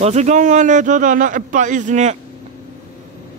我是公安列车的那一百一十年。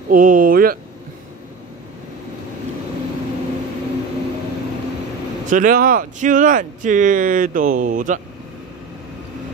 五月十六号七路站接堵站，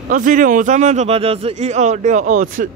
二十一点五三分出发的是一二六二次。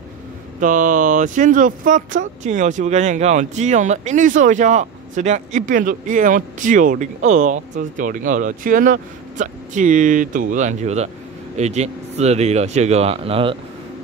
的先着发车，经由西部干线开往基隆的营利社会消耗，车辆一变速一用九零二哦，这是九零二了，去呢在七堵站七路站已经设立了，谢哥啊，然后。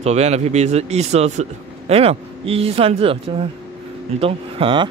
左边的 PB 是一十二次，哎没有一三次，就是你动啊？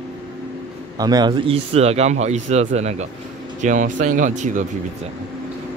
啊没有是一四了，刚跑一四二次那个，就用声音跟气的 PB 值。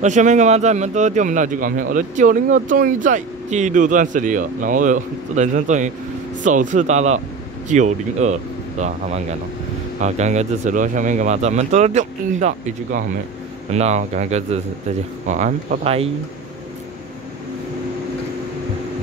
那下面干嘛在？你们都掉门到就广片，我的九零二终于在记录钻石里了，然后人生终于首次达到九零二，是吧？还蛮感动。好，感谢支持，如果下面干嘛？在你们都掉门到一句广片，那感谢支持，再见，晚安，拜拜。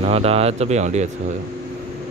然后它这边有列车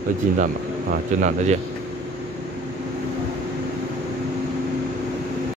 会进站嘛？啊，就那再见。